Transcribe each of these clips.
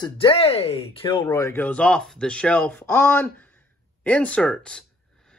today, Kilroy goes off the shelf on inserts.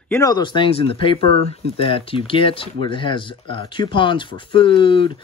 You know those things in the paper that you get where it has uh, coupons for food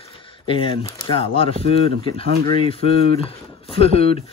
and got a lot of food. I'm getting hungry. Food, food.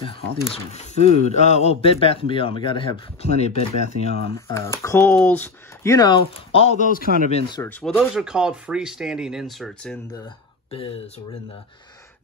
Yeah, all these are food. Uh, oh, Bed Bath & Beyond. We got to have plenty of Bed Bath & Beyond. Uh, Kohl's, you know, all those kind of inserts. Well, those are called freestanding inserts in the biz or in the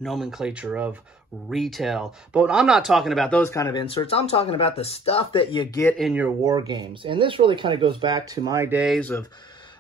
nomenclature of retail. But I'm not talking about those kind of inserts. I'm talking about the stuff that you get in your war games. And this really kind of goes back to my days of,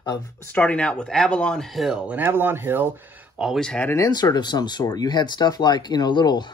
of starting out with Avalon Hill. And Avalon Hill always had an insert of some sort. You had stuff like, you know, a little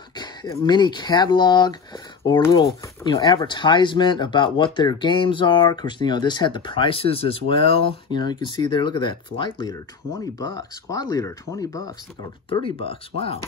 mini catalog or a little, you know, advertisement about what their games are. Of course, you know, this had the prices as well. You know, you can see there, look at that flight leader, 20 bucks, Squad leader, 20 bucks, or 30 bucks. Wow.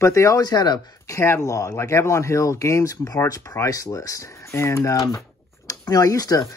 But they always had a catalog, like Avalon Hill Games and Parts price list. And, um, you know, I used to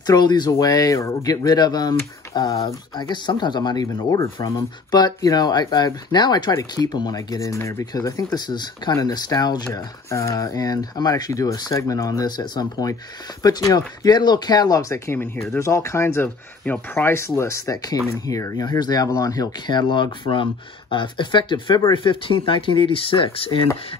throw these away or get rid of them. Uh, I guess sometimes I might even ordered from them, but you know, I, I, now I try to keep them when I get in there because I think this is kind of nostalgia, uh, and I might actually do a segment on this at some point. But you know, you had little catalogs that came in here. There's all kinds of you know price lists that came in here. You know, here's the Avalon Hill catalog from uh, effective February 15th, 1986, and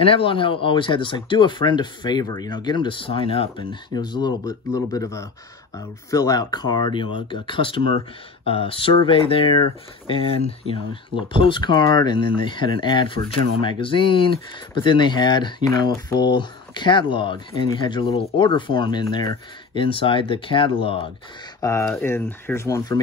and Avalon Hill always had this like do a friend a favor, you know, get them to sign up, and it was a little bit, little bit of a uh, fill out card, you know, a, a customer uh, survey there and, you know, a little postcard. And then they had an ad for General Magazine, but then they had, you know, a full catalog and you had your little order form in there inside the catalog. Uh, and here's one from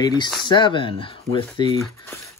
87 with the,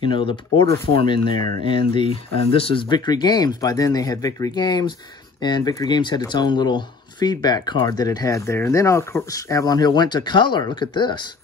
you know, the order form in there and the, and this is Victory Games. By then they had Victory Games and Victory Games had its own little feedback card that it had there. And then, of course, Avalon Hill went to color. Look at this.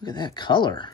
Look at that color.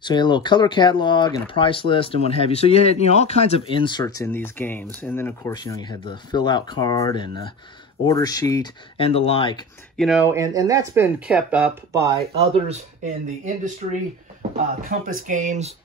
So you had a little color catalog and a price list and what have you. So you had, you know, all kinds of inserts in these games. And then, of course, you know, you had the fill out card and the order sheet and the like. You know, and, and that's been kept up by others in the industry. Uh, Compass Games,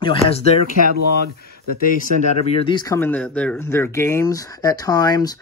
you know, has their catalog that they send out every year. These come in the, their, their games at times.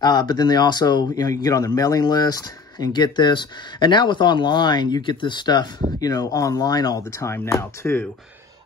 Uh, but then they also, you know, you get on their mailing list and get this. And now with online, you get this stuff, you know, online all the time now too.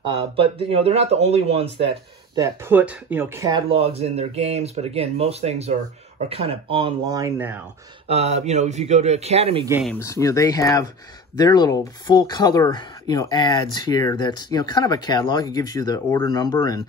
Uh, but, you know, they're not the only ones that, that put, you know, catalogs in their games. But again, most things are, are kind of online now. Uh, you know, if you go to Academy Games, you know, they have their little full color, you know, ads here that's, you know, kind of a catalog. It gives you the order number and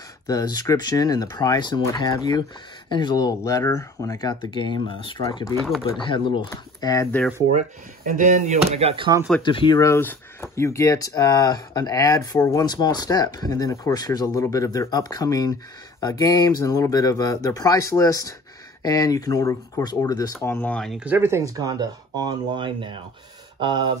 the description and the price and what have you. And here's a little letter when I got the game, uh, Strike of Eagle, but it had a little ad there for it. And then, you know, when I got Conflict of Heroes, you get uh, an ad for One Small Step. And then, of course, here's a little bit of their upcoming uh, games and a little bit of uh, their price list. And you can order, of course, order this online because everything's gone to online now. Uh,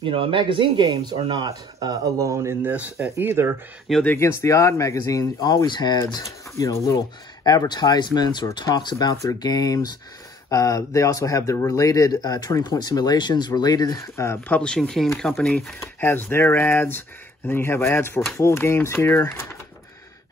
you know, magazine games are not uh, alone in this uh, either. You know, the Against the Odds magazine always had, you know, little advertisements or talks about their games. Uh, they also have the related uh, Turning Point Simulations, related uh, publishing game company has their ads. And then you have ads for full games here.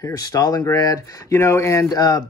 Here's Stalingrad, you know, and, uh,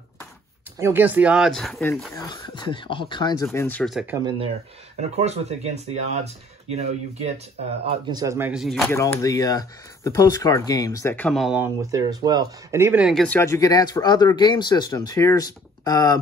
you know, against the odds and all kinds of inserts that come in there. And of course, with against the odds, you know, you get, uh, Against Odds magazines, you get all the uh, the postcard games that come along with there as well. And even in Against the Odds, you get ads for other game systems. Here's uh,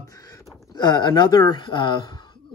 uh another uh,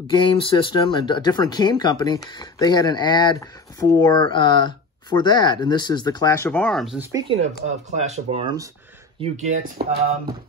game system, a, a, different game company. They had an ad for uh, for that, and this is the Clash of Arms. And speaking of, of Clash of Arms, you get, um,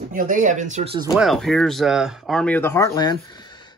you know, they have inserts as well. Here's uh, Army of the Heartland.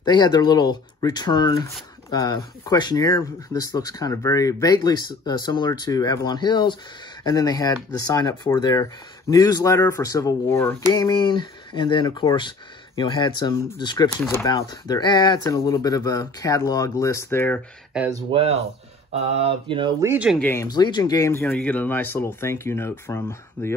They had their little return uh, questionnaire. This looks kind of very vaguely uh, similar to Avalon Hills. And then they had the sign up for their newsletter for Civil War Gaming. And then, of course, you know, had some descriptions about their ads and a little bit of a catalog list there as well. Uh, you know, Legion games. Legion games, you know, you get a nice little thank you note from the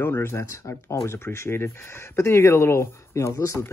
owners. That's I always appreciated. But then you get a little, you know, this is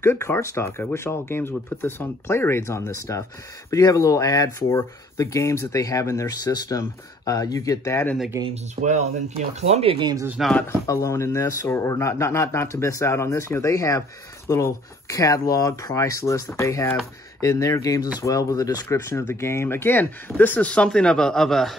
good card stock. I wish all games would put this on player aids on this stuff. But you have a little ad for the games that they have in their system. Uh, you get that in the games as well. And then, you know, Columbia Games is not alone in this or, or not, not, not, not to miss out on this. You know, they have little catalog price list that they have in their games as well with a description of the game. Again, this is something of a, of a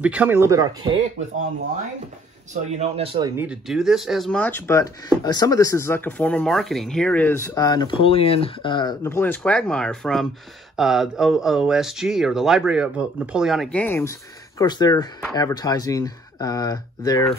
becoming a little bit archaic with online. So you don't necessarily need to do this as much, but uh, some of this is like a form of marketing. Here is uh, Napoleon, uh, Napoleon's Quagmire from uh, OOSG or the Library of Napoleonic Games. Of course, they're advertising uh, their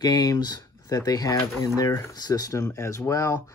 games that they have in their system as well.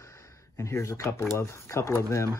And here's a couple of couple of them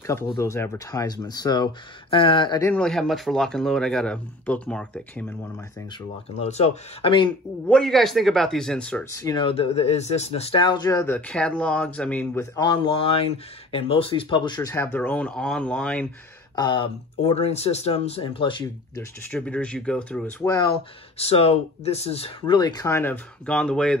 couple of those advertisements. So uh, I didn't really have much for lock and load. I got a bookmark that came in one of my things for lock and load. So, I mean, what do you guys think about these inserts? You know, the, the, is this nostalgia, the catalogs? I mean, with online, and most of these publishers have their own online um, ordering systems, and plus you there's distributors you go through as well. So this is really kind of gone the way of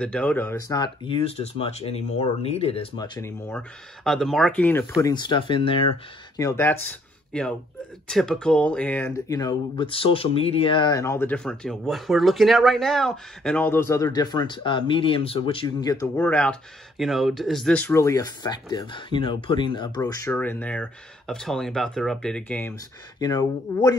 the dodo. It's not used as much anymore or needed as much anymore. Uh, the marketing of putting stuff in there, you know, that's you know, typical and, you know, with social media and all the different, you know, what we're looking at right now and all those other different uh, mediums of which you can get the word out, you know, is this really effective? You know, putting a brochure in there of telling about their updated games. You know, what do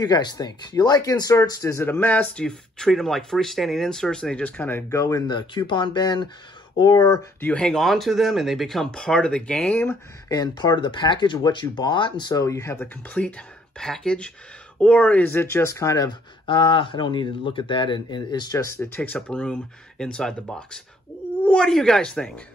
you guys think? You like inserts? Is it a mess? Do you treat them like freestanding inserts and they just kind of go in the coupon bin? Or do you hang on to them and they become part of the game and part of the package of what you bought? And so you have the complete package. Or is it just kind of, uh, I don't need to look at that and, and it's just, it takes up room inside the box. What do you guys think?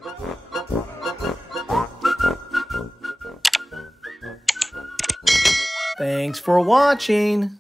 Thanks for watching.